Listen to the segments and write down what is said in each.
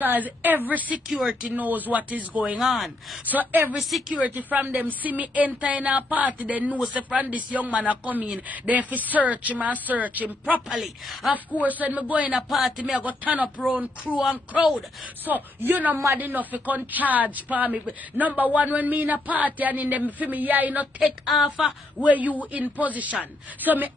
because every security knows what is going on. So every security from them see me enter in a party, they know from this young man a come in, they to search him and search him properly. Of course, when me go in a party, me I go turn up round crew and crowd. So you know mad enough you can charge for me. Number one, when me in a party and in them for me, yeah, you know take off uh, where you in position. So me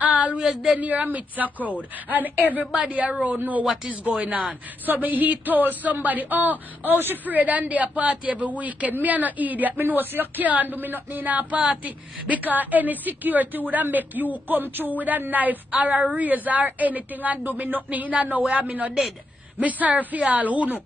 always then near a midst a crowd and everybody around know what is going on. So me he told somebody, oh, oh, she afraid and they a party every weekend. Me a no idiot. Me know so you can't do me nothing in a party. Because any security would have make you come through with a knife or a razor or anything and do me nothing in a nowhere me no dead. Me sorry for y'all who know.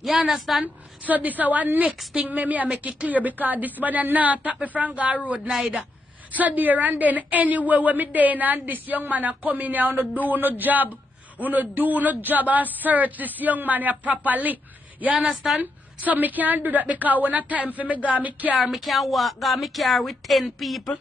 You understand? So this is our next thing me, me make it clear because this man a not tap me from God road neither. So there and then anywhere where me there and this young man a come in here and do no job. Uno do no job and search this young man here properly. You understand? So me can't do that because when a time for me go me car, me can't walk, go me car with 10 people.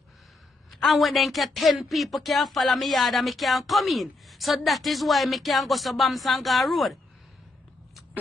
And when then can 10 people can follow me yard and me can't come in. So that is why me can't go to Bamsanga Road.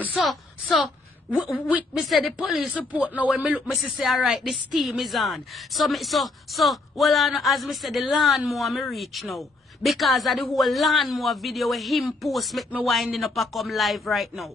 So, so, with me say the police report now when me look me say alright the steam is on. So me so so well as me say the lawnmower me reach now. Because of the whole lawnmower video where him post make me winding up and come live right now.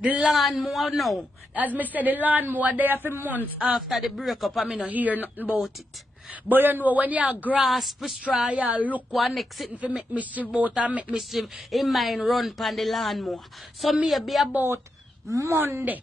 The lawnmower now, as me say the lawnmower there for months after the breakup I me no hear nothing about it. But you know when you grasp the straw, you look one next sitting for make me shift out and make me shift in mind run pan the lawnmower. So maybe about Monday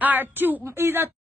or two, either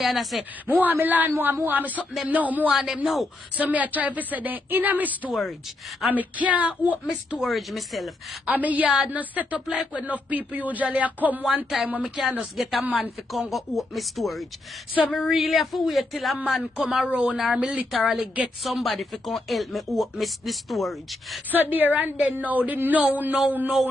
and I say, more me land, more, more me something them now, more them now. So me I try to say them in a me storage. And me can't open me storage myself. And me yard no set up like when enough people usually a come one time when me can't just get a man to come go open me storage. So me really have to wait till a man come around or me literally get somebody to come help me open me the storage. So there and then now the no, no, no,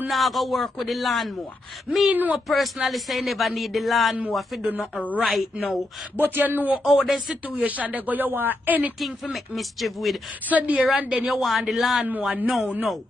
now go work with the lawnmower. Me know personally say never need the lawnmower if you do nothing right now. But you know how the situation they go, you want anything to make mischief with. So there and then you want the lawnmower, no, no.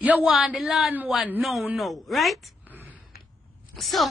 You want the lawnmower, no, no, right? So,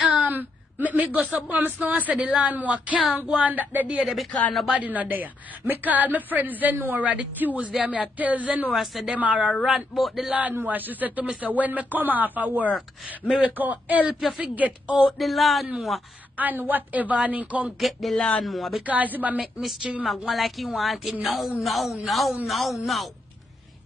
um, me, me go so bums now and say the lawnmower can't go on that the day there because nobody not there. Me call my friend Zenora the Tuesday and me I tell Zenora say them are a rant about the lawnmower. She said to me say when me come off of work, me will come help you to get out the lawnmower and whatever and he come get the lawnmower because if I make mystery man go like he want it. No, no, no, no, no.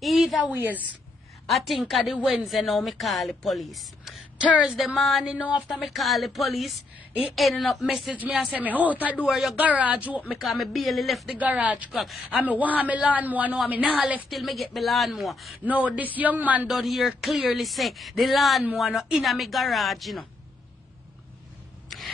Either ways, I think of the Wednesday now me call the police. Thursday morning now after me call the police, he ended up message me and say me out the door your garage open because me barely left the garage crack. And me want me lawnmower now and me nah left till me get me lawnmower. No, this young man down here clearly say the lawnmower no in a me garage, you know.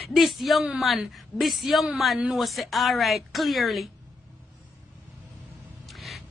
This young man, this young man knows say alright clearly.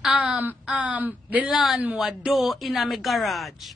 Um, um, the lawnmower door in a me garage.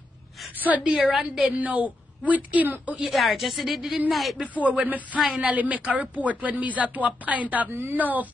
So there and then now, with him, yeah, just the, the night before when me finally make a report when me is at to a pint of no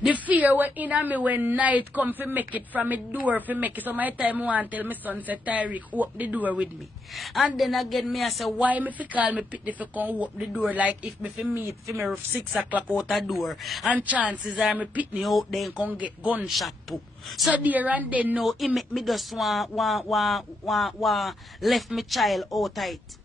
The fear when in me when night come fi make it from a door fi make it. So my time want tell my son say Tyreek open the door with me. And then again me I say why me fi call me pick fi come open the door like if me fi meet fi me six o'clock out the door. And chances are me pick me out then come get gunshot too. So there and then now he make me just want want want want want left me child out tight.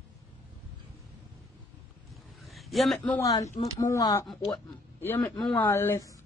You make me want me, me want you make me want left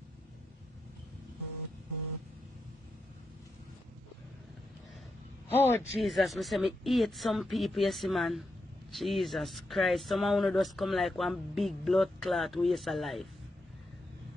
Oh, Jesus, me say me eat some people, see, man. Jesus Christ. Some of just come like one big blood clot waste of life.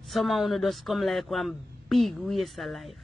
Some of just come like one big waste of life.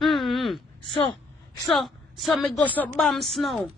Mm -hmm. So, so, so me go so bumps now.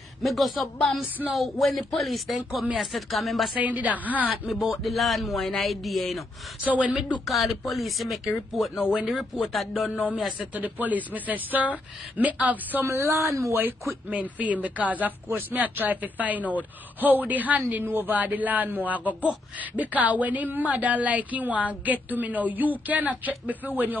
Me go so bumps now when the police then come me I said cause remember saying did a haunt me about the lawnmower in idea, you know. So when me do call the police and make a report now, when the report had done now, me I said to the police, me say, Sir, me have some lawnmower equipment for him because of course me I try to find out how the handing over the lawnmower go go. Because when him mother like he want get to me now, you cannot check me for when you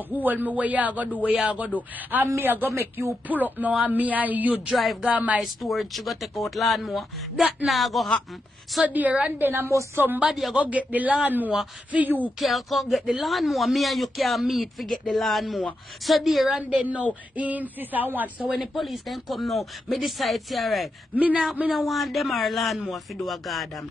hold me where you go do, where you go do. And me I go make you pull up now and me and you drive go my storage go take out lawnmower. That now go happen. So there and then I must somebody I go get the lawnmower for you can come get the lawnmower. Me and you can meet for get the lawnmower. So there and then now he insist I want. So when the police then come now, me decide say alright. Me now me now want them our lawnmower for do a goddamn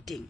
thing.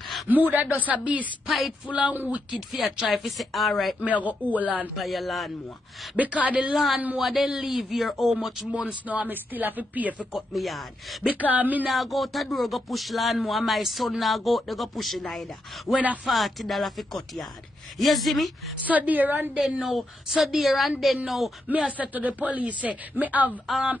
Mother does a be spiteful and wicked for your try to say, alright, me I go hold on for your lawnmower. Because the lawnmower they leave here how much months now and me still have to pay for cut me yard. Because me now go to door go push lawnmower, my son now go they go push it either. When a forty dollar for cut yard. You see me? So there and then now, so there and then now, me I said to the police, say, me have um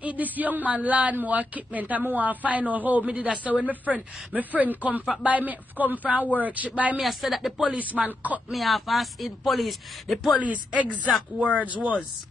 this young man lawnmower equipment and me want to find out how me did that. So when my friend, my friend come from by me come from work, she by me I said that the policeman cut me off and in police, the police exact words was.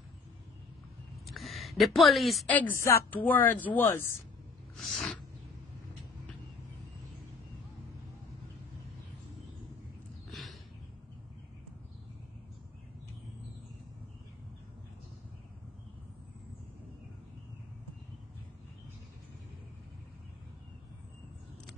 The police exact words was.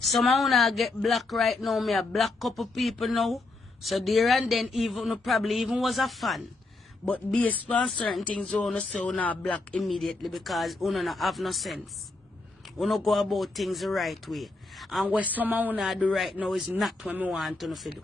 Some of wanna get black right now, me a black couple people now. So there and then even probably even was a fan. But based on certain things you wanna say una black immediately because una not have no sense. Una go about things the right way. And what some of una do right now is not what me want to do.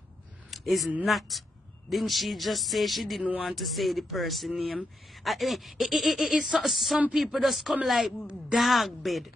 Is not. Didn't she just say she didn't want to say the person name? I mean, it, it, it, it, so- some people just come like dog bed.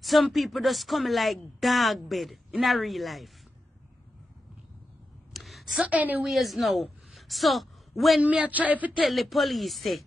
Some people just come like dog bed in a real life. So anyways now, so when me I try to tell the police say,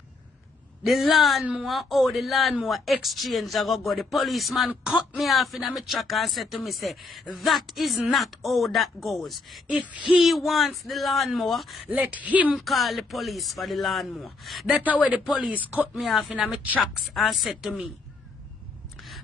the lawnmower, oh the lawnmower exchange I go go, the policeman cut me off in my truck and said to me say, that is not how that goes. If he wants the lawnmower, let him call the police for the lawnmower. That's how the police cut me off in my tracks and said to me,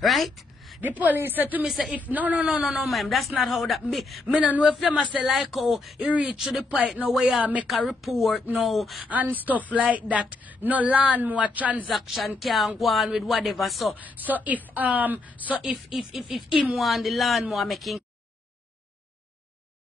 Right? The police said to me, say, if no, no, no, no, no, ma'am, that's not how that be. Me no know if them a say like how you reach to the point now where you make a report now and stuff like that. No lawnmower transaction can go on with whatever. So, so if um, so if if if if him want the lawnmower making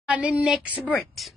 and the next breath.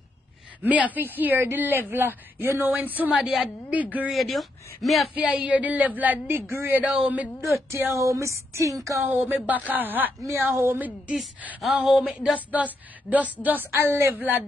Me have to hear the leveler. You know when somebody a degrade you. Me have to hear the leveler degrade how me dirty and how me stink and how me back a hot me and how me this and how me just just just just a leveler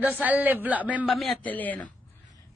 just a leveler. Remember me I tell you, you know.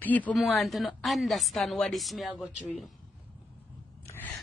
People want to know, understand what this me I go through. You.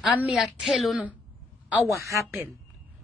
And me I tell you know, how what happened.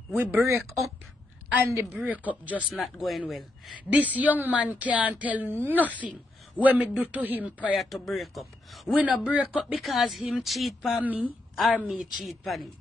We break up and the breakup just not going well. This young man can't tell nothing when me do to him prior to breakup. We no break up because him cheat on me or me cheat on him.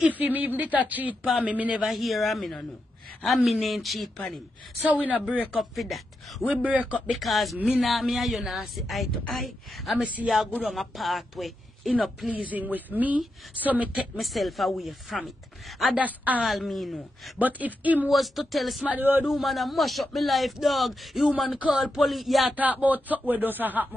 If him even did a cheat on me, me never hear and me no know. And me name cheat on him. So we no break up for that. We break up because me na me and you na see eye to eye. And me see you go down a pathway you know, pleasing with me, so me take myself away from it. And that's all me know. But if him was to tell somebody, oh, woman a mash up my life, dog, you man call police, yeah, talk about something where does happen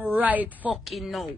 right fucking now.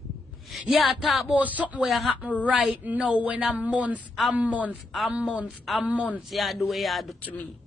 Yeah, talk about something where happen right now when a month, a month, a month, a month, yeah, do what you do to me.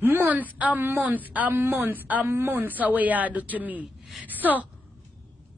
Months and months and months and months away you do to me. So,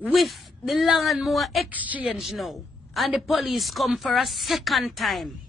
with the lawnmower exchange now, and the police come for a second time,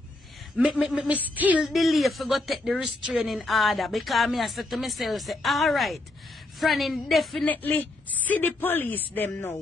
me, me, me, me still delay for go take the restraining order because me I said to myself, say, alright, Franny definitely see the police them now.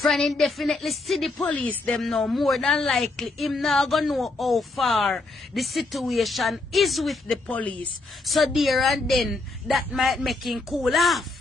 Franny definitely see the police them now. More than likely, him now gonna know how far the situation is with the police. So there and then, that might make him cool off.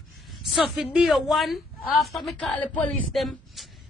So for day one, after me call the police them,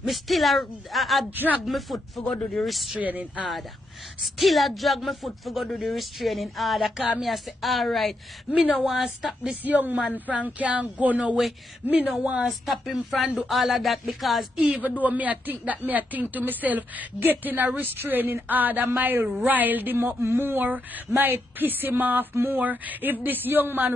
Me still a, a, a drag my foot for go do the restraining order. Still I drag my foot for go do the restraining order. Cause me I say, alright, me no want stop this young man from can't go nowhere. Me no want stop him from do all of that because even though me I think that me I think to myself, getting a restraining order might rile him up more, might piss him off more. If this young man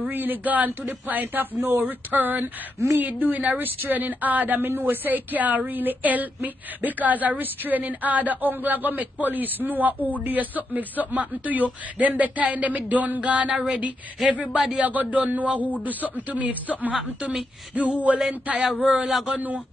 really gone to the point of no return, me doing a restraining order, me know say can't really help me because a restraining order only go make police know who do something something happen to you. Then the time them me done gone already. Everybody I go done know who do something to me if something happen to me. The whole entire world I go know.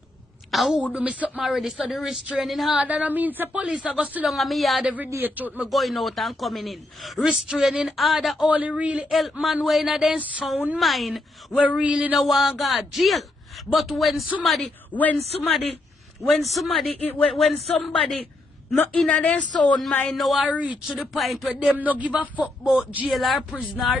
I who do me something already, so the restraining hard. And I mean, the police are go sit down on me yard every day, truth me going out and coming in. Restraining order only really help man when I a sound mind, we really no want God jail. But when somebody, when somebody, when somebody, when somebody, no in a their sound mind now I reach to the point where them no give a fuck about jail or prison or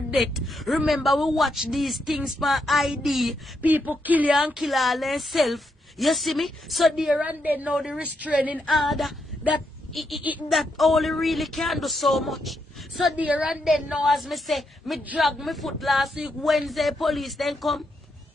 death. Remember we watch these things for ID. People kill you and kill all themselves. You see me? So there and then now the restraining order that it, it, that only really can do so much. So there and then now as me say, me drag me foot last week, Wednesday police then come.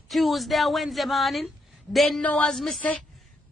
Tuesday Wednesday morning. Then now as me say,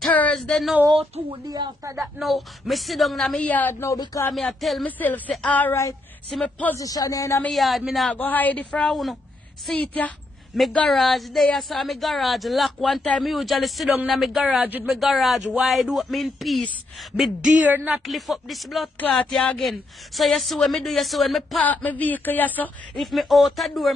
Thursday no, two day after that no. me sit down in my yard now because me I tell myself say, alright, see my position in my yard, me not go hide it from you. See it ya? My garage there, saw my garage lock one time. usually sit down in my garage with my garage wide open in peace. Be dear not lift up this blood clot here again. So you see when me do, you see when me park my vehicle, you see, if me out a door,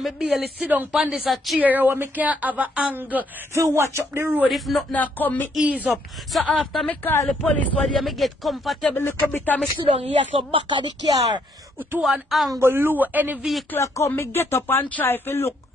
me barely sit down on this a chair where me can't have an angle to watch up the road if nothing come me ease up. So after me call the police, while you me get comfortable little bit and me sit down here so back of the car to an angle low, any vehicle come, me get up and try to look.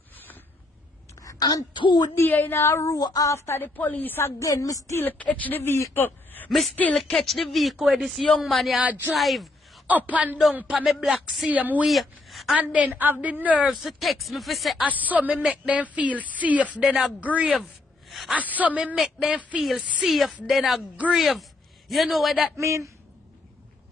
And two days in a row after the police again, me still catch the vehicle. Me still catch the vehicle where this young man here drive up and down pa me black same way. And then have the nerves to text me for say, I saw me make them feel safe than a grave. I saw me make them feel safe than a grave. You know what that mean?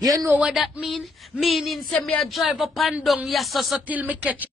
You know what that mean? Meaning say me a drive up and down, yes, so, so till me catch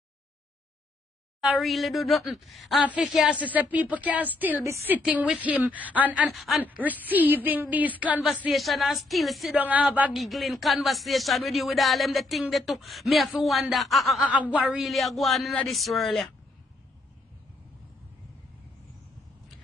I really do nothing. And Fikia say people can still be sitting with him and, and, and receiving these conversations and still sit down and have a giggling conversation with you with all them the thing they do. Me have to wonder uh, I, uh, what really are going on in this world. Yeah.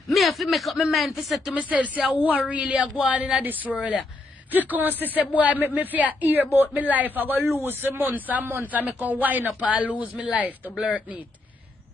Me have to make up my mind to say to myself, say what really are going on in this world. Yeah. Because say, boy, me, me fear hear about my life, I go lose months and months and me can wind up and lose my life to blurt it.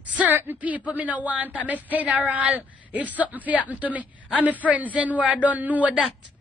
Certain people me no want I'm a federal. If something happen to me, and my friends then where I don't know that.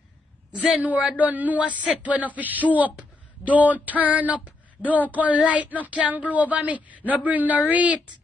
Then where I don't know a set when I show up. Don't turn up. Don't come light no can glow over me. No bring no rate.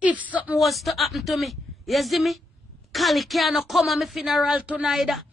If something was to happen to me, you see me? Kali can't come at my funeral tonight. Ah.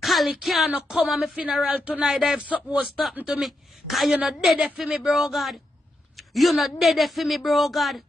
Kali can't come at my funeral tonight ah, if something was to happen to me. Cause you're not dead for me, bro God. You're not dead for me, bro God.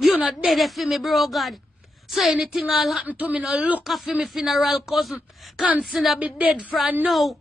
You're not dead for me, bro, God. So anything will happen to me, no look for me funeral cousin. Consider me dead for now.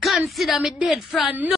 Consider me dead for now.